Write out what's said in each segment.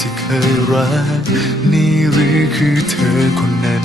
ที่เคยรัก นี่หรือคือเธอคนนั้น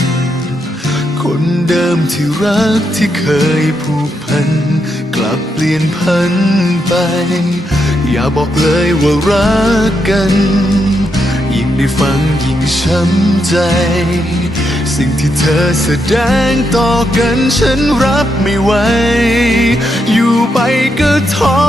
คนเดิมที่รักที่เคยผูกพัน กลับเปลี่ยนพันไป อย่าบอกเลยว่ารักกันยิ่งได้ฟังยิ่งช้ำใจ สิ่งที่เธอแสดงต่อกันฉันรับไม่ไหว อยู่ไปก็ทร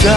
ใจ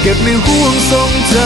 เก็บในห่วงทรงจ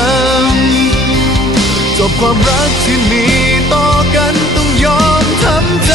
ำจบความรักที่มีต่อกันต้องยอมทำใจ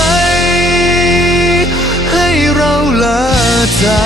ให้เราลาจา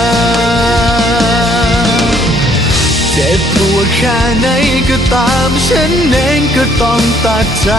กเจ็บปวดแค่ไหนก็ตามฉันเองก็ต้องตัดใจ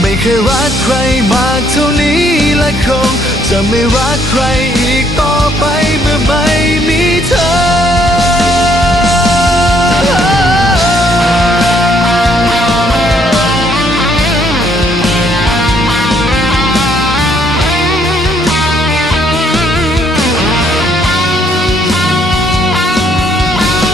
ไม่เคยรักใครมากเท่านี้และคงจะไม่รักใครอีกต่อไปเมื่อไม่มีเธอ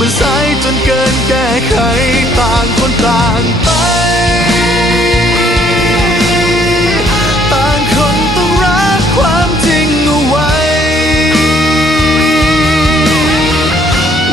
มันสายจนเกินแก้ไขต่างคนต่างไปต่างคนต้องรักความจริงเอาไว้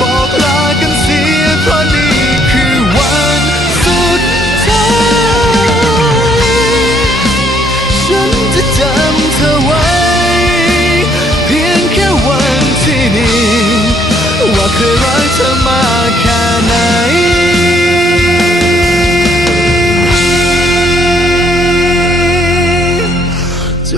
บอกลากันเสียเพราะนี่คือวันสุดท้ายฉันจะจำเธอไว้เพียงแค่วันที่นี้ว่าเคยรัก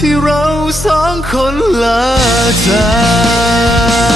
ที่เราสองคนลาจาก